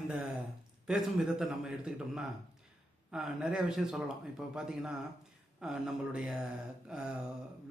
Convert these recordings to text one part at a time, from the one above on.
இந்த பேசும் விதத்தை நம்ம எடுத்துக்கிட்டோம்னா நிறையா நிறைய விஷயம் சொல்லலாம். இப்போ பார்த்தீங்கன்னா நம்மளுடைய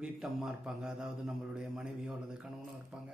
வீட்டம்மா இருப்பாங்க. அதாவது நம்மளுடைய மனைவியோ அல்லது கணவனோ இருப்பாங்க.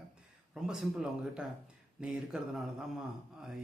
ரொம்ப சிம்பிள். அவங்கக்கிட்ட நீ இருக்கிறதுனால தான்மா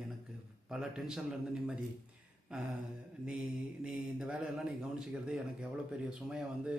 எனக்கு பல டென்ஷன்லேருந்து நிம்மதி. நீ நீ இந்த வேலையெல்லாம் நீ கவனிச்சிக்கிறது எனக்கு எவ்வளோ பெரிய சுமையை வந்து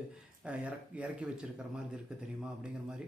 இறக் இறக்கி வச்சிருக்கிற மாதிரி இருக்குது தெரியுமா? அப்படிங்கிற மாதிரி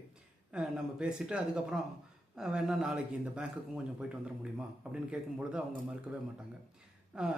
நம்ம பேசிவிட்டு அதுக்கப்புறம் வேணால் நாளைக்கு இந்த பேங்க்குக்கும் கொஞ்சம் போயிட்டு வந்துட முடியுமா? அப்படின்னு கேட்கும்பொழுது அவங்க மறுக்கவே மாட்டாங்க.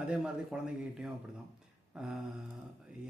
அதே மாதிரி குழந்தைங்ககிட்டையும் அப்படி தான்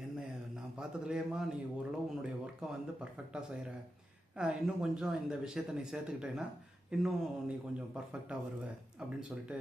என்ன நான் பார்த்ததுலேயேம்மா நீ ஓரளவு உன்னுடைய ஒர்க்கை வந்து பர்ஃபெக்டாக செய்கிற இன்னும் கொஞ்சம் இந்த விஷயத்தை நீ சேர்த்துக்கிட்டேன்னா இன்னும் நீ கொஞ்சம் பர்ஃபெக்டாக வருவ அப்படின்னு சொல்லிட்டு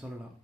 சொல்லலாம்.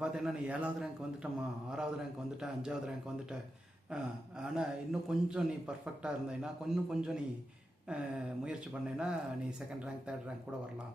பார்த்தீங்கன்னா நீ ஏழாவது ரேங்க் வந்துட்டம்மா ஆறாவது ரேங்க் வந்துட்ட அஞ்சாவது ரேங்க் வந்துட்ட. ஆனால் இன்னும் கொஞ்சம் நீ பர்ஃபெக்டாக இருந்தேன்னா இன்னும் கொஞ்சம் நீ முயற்சி பண்ணேன்னா நீ செகண்ட் ரேங்க் தேர்ட் ரேங்க் கூட வரலாம்.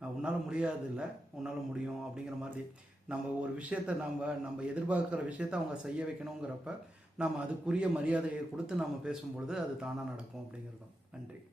உன்னால் முடியாது இல்லை உன்னால் முடியும் அப்படிங்கிற மாதிரி நம்ம ஒரு விஷயத்த நம்ம நம்ம எதிர்பார்க்குற விஷயத்த அவங்க செய்ய வைக்கணுங்கிறப்ப நம்ம அதுக்குரிய மரியாதையை கொடுத்து நம்ம பேசும்பொழுது அது தானாக நடக்கும் அப்படிங்கிறதும். நன்றி.